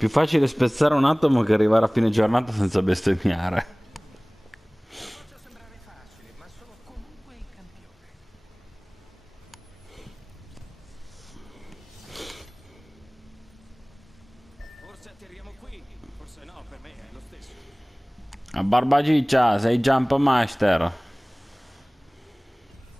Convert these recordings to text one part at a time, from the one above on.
Più facile spezzare un atomo che arrivare a fine giornata senza bestemmiare. A Barbagiccia, sei jump master.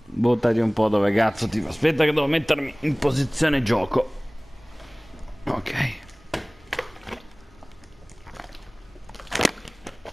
Buttati un po' dove cazzo ti... Aspetta che devo mettermi in posizione gioco. Ok. Ma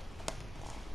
sei tu che spari?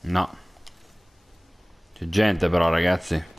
No. C'è gente però ragazzi.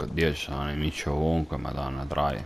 Oddio ci sono nemici ovunque, madonna, dai.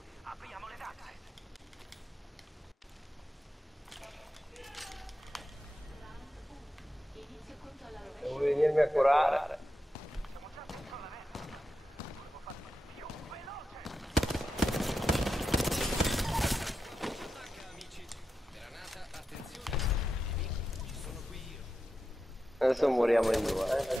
Adesso moriamo in due, eh?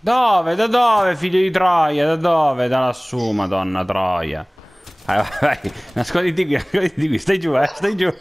Dove? Da dove, figlio di Troia? Da dove? Da lassù, madonna Troia. Vai, vai, vai. Nasconditi qui, nasconditi qui. Stai giù, eh, stai giù.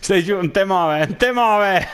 stai giù, non te muove, non te muove.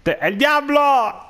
Te- è il diavolo!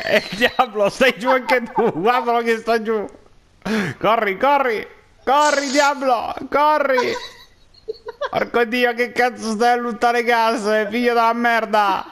È il diavolo, stai giù anche tu. Guardalo che sta giù. Corri, corri. Corri, diavolo, corri. Porco dio, che cazzo stai a lottare gas, figlio della merda.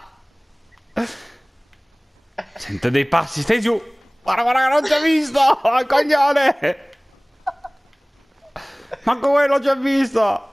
Sento dei passi, stai giù! Guarda, guarda che non ti ha visto! Coglione! Manco quello ci ha visto!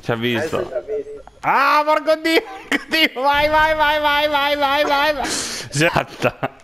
Ci ha visto. Adesso ci ha visto. Ah, porco dio! Porco dio! Vai, vai, vai, vai, vai, vai, vai!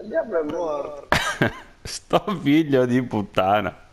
Il diavolo è morto. Sto figlio di puttana.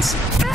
Productions.